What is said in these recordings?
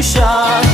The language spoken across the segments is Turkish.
dikenime müşahit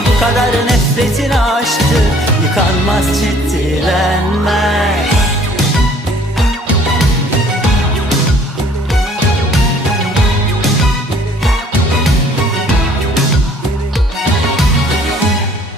Bu kadar nefretin aşktı Yıkanmaz ciddilenmez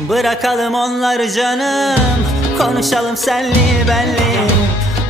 Bırakalım onları canım Konuşalım senli benli.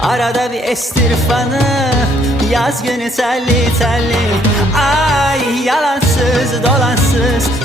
Arada bir estir fanı Yaz günü telli telli dolansız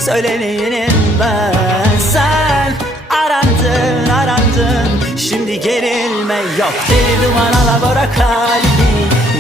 Söyleneyim ben. Sen arandın arandın Şimdi gerilme. Yok Deli duman alabora kalbi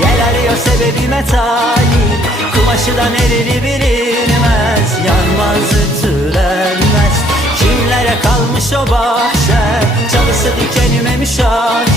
Yel arıyor sebebime talip. Kumaşı da nereli bilinmez Yanmaz ütülenmez. Kimlere kalmış o bahçe Çalısı dikenime müşahit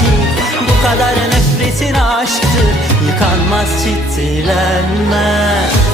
Bu kadar nefretin aşktır Yıkanmaz ciddilenmez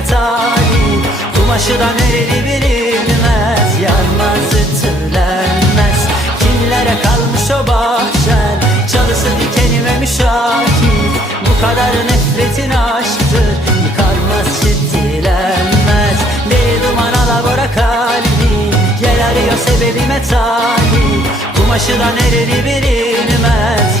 talip Kumaşı da nereli bilinmez Yanmaz ütülenmez. Kimlere kalmış o bahçen? Çalısı dikenime müşahit Bu kadar nefretin aşktır Yıkanmaz ciddilenmez Deli duman alabora kalbi Gel arıyor sebebime talip. Kumaşı da nereli bilinmez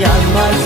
Yanmaz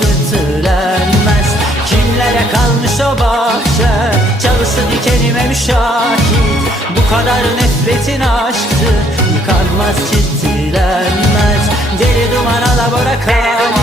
kadar nefretin aşktır Yıkanmaz ciddilenmez Deli duman alabora kalbi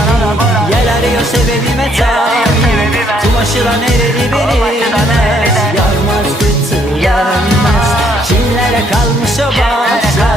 Yel arıyor sebebime talip Kumaşı da nereli bilinmez Yanmaz ütülenmez Kimlere kalmış o bahçe?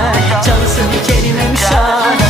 Çalısı dikenime müşahit.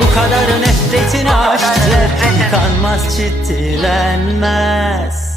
Bu kadar nefretin aşktır Yıkanmaz ciddilenmez